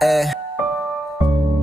เออ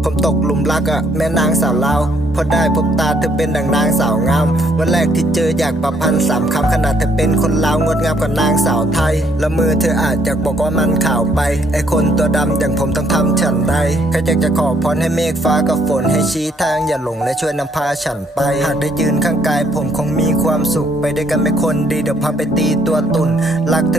ผมตกหลุมรักอะแม่นางสาวลาวพอได้พบตาเธอเป็นดังนางสาวงาม วันแรกที่เจออยากประพันธ์สามคำขนาดเธอเป็นคนลาวงดงามกว่านางสาวไทยละมือเธออาจอยากบอกว่ามันข่าวไปไอคนตัวดำอย่างผมต้องทำฉันใดแค่อยากจะขอพรให้เมฆฟ้ากับฝนให้ชี้ทางอย่าหลงและช่วยนำพาฉันไป หากได้ยืนข้างกายผมคงมีความสุขไปด้วยกันไม่คนดีเดี๋ยวพาไปตีตัวตุนรักเธ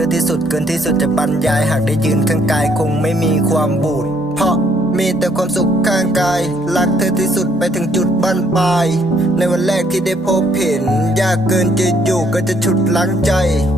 อที่สุดเกินที่สุดจะบรรยาย หากได้ยืนข้างกายคงไม่มีความบูด เพราะมีแต่ความสุขข้างกาย รักเธอที่สุดไปถึงจุดบั้นปลาย ในวันแรกที่ได้พบเห็น ยากเกินจะอยู่ก็จะฉุดลังใจ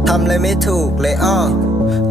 ทำอะไรไม่ถูกเลยอ้อ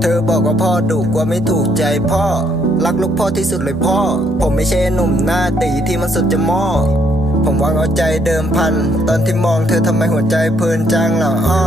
เธอบอกว่าพ่อดุกว่าไม่ถูกใจพ่อ รักลูกพ่อที่สุดเลยพ่อ ผมไม่ใช่หนุ่มหน้าตีที่มันสุดจะหม้อ ผมวางเอาใจเดิมพัน ตอนที่มองเธอทำไมหัวใจเพลินจังล่ะอ้อ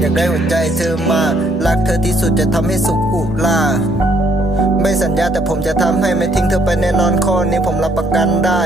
อยากได้หัวใจเธอมา รักเธอที่สุดจะทำให้สุขอุลา ไม่สัญญาแต่ผมจะทำให้ไม่ทิ้งเธอไปแน่นอนข้อนี้ผมรับประกันได้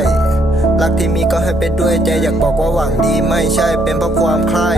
รักที่มีก็ให้ไปด้วยใจอยากบอกว่าหวังดีไม่ใช่เป็นเพราะความใคร่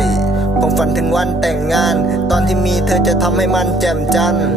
ผมฝันถึงวันแต่งงาน ตอนที่มีเธอจะทำให้มันแจ่มจันทร์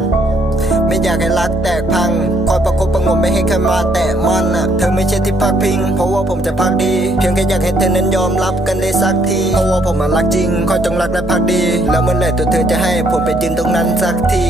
ไม่อยากให้รักแตกพัง คอยประคบประงมไม่ให้ใครมาแตะมันอะ เธอไม่ใช่ที่พักพิง เพราะว่าผมจะพักดี เพียงแค่อยากให้เธอนั้นยอมรับกันได้สักที เพราะว่าผมมารักจริง คอยจงรักและพักดี แล้วเมื่อไหร่ตัวเธอจะให้ผมไปยืนตรงนั้นสักที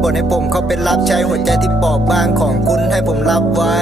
บทให้ผมเขาเป็นรับใช้หัวใจที่บอบบางของคุณให้ผมรับไว้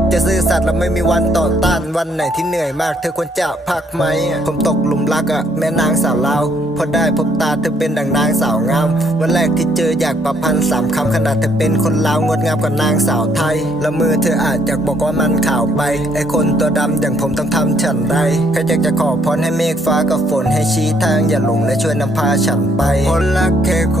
จะซื่อสัตย์และไม่มีวันต่อต้านวันไหนที่เหนื่อยมากเธอควรจะพักไหม ผมตกหลุมรักอะแม่นางสาวลาวพอได้พบตาเธอเป็นดังนางสาวงาม วันแรกที่เจออยากประพันธ์สามคำขนาดเธอเป็นคนลาวงดงามกว่านางสาวไทยและมือเธออาจอยากบอกว่ามันข่าวไปไอคนตัวดำอย่างผมต้องทำฉันใดแค่อยากจะขอพรให้เมฆฟ้ากับฝนให้ชี้ทางอย่าหลงและช่วยนำพาฉันไปคนรักแค่ค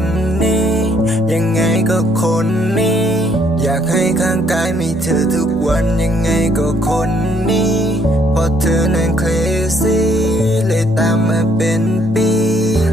นนี้ ยังไงก็คนนี้ากให้ข้างกายมีเธอทุกวันยังไงก็คนนี้พราะเธอนั้นเคลซี่เลยตามมาเป็นปี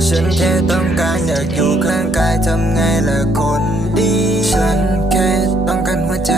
ฉันแค่ต้องการอยากอยู่ข้างกายทำไงล่ะคนดี ฉันแค่ต้องการหัวใจ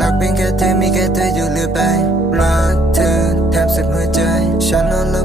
รักเพียงแค่เธอมีแค่เธออยู่เรื่อยไปรักเธอแทบสุดหัวใจ ฉันนอน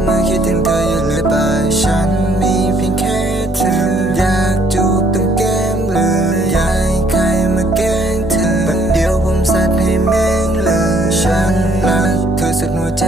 สุดหัวใจ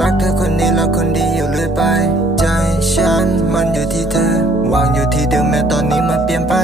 รักเธอคนนี้รักคนเดียวเรื่อยไป ใจฉันมันอยู่ที่เธอ วางอยู่ที่เดิมแม้ตอนนี้มันเปลี่ยนไป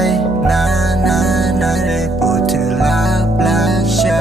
นานานาได้โปรดเธอรับรักฉั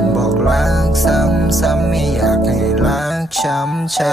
น บอกรักซ้ำซ้ำไม่อยากให้รักช้ำช้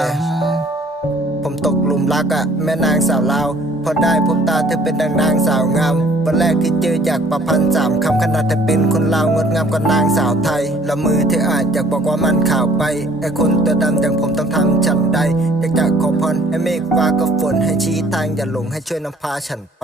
ำผมตกหลุมรักอะแม่นางสาวลาว พอได้พบตาเธอเป็นดังนางสาวงาม แรกที่เจออยากประพันธ์สามคำขนาดแต่เป็นคนลาวงดงามกว่านางสาวไทย ละมือเธออาจอยากบอกว่ามันข่าวไปไอคนตัวดำอย่างผมต้องทำฉันใดอยากจะขอพรให้เมฆฟ้ากับฝนให้ชี้ทางอย่าหลงให้ช่วยนำพาฉันไป